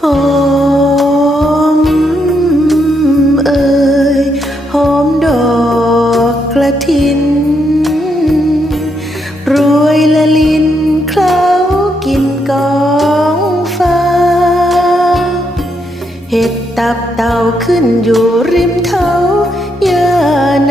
หอมเอ่ยหอมดอกกระถินรวยละลินเคล้ากินกองฟ้า เห็ดตับเต่าขึ้นอยู่ริมเท้าย่า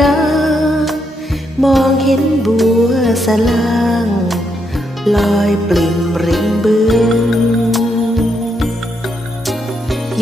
นา มองเห็นบัวสลาง ลอยปลิ่มริมบึง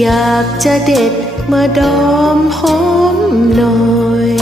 อยากจะเด็ดมาดอมหอมหน่อย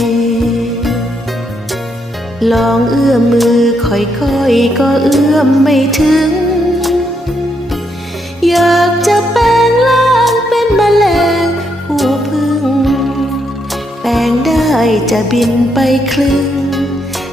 ลองเอื้อมมือค่อยๆก็เอื้อมไม่ถึง อยากจะแปลงล่างเป็นแมลงผู้พึ่ง แปลงได้จะบินไปครึ่ง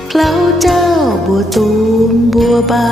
เคล้าเจ้าบัวตูมบัวบา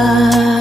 น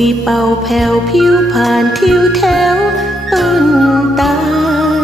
ยเป่าแผ่วผิวผ่านทิวแถวต้นตา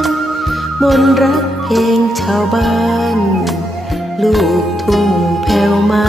ลมนรักเพลงชาวบ้าน ลูกทุ่งแผ่วมา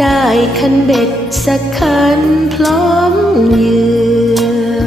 ได้คันเบ็ดสักคันพร้อมเหยื่อ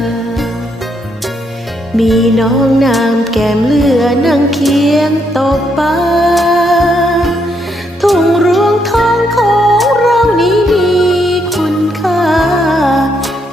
มีน้องนามแก้มเลือนั่งเคียงตกปลา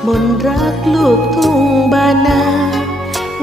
มนรักลูกทุ่งบานา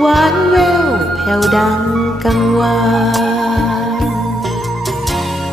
หวานแววแผ่วดังกังวาน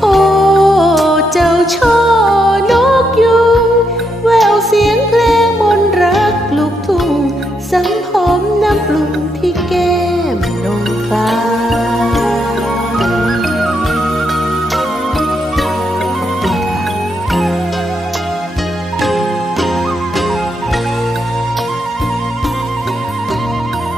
โอ้ เจ้าช่อนกยุง แววเสียงเพลงมนรักลูกทุ่งสังหอมน้ำปลุงที่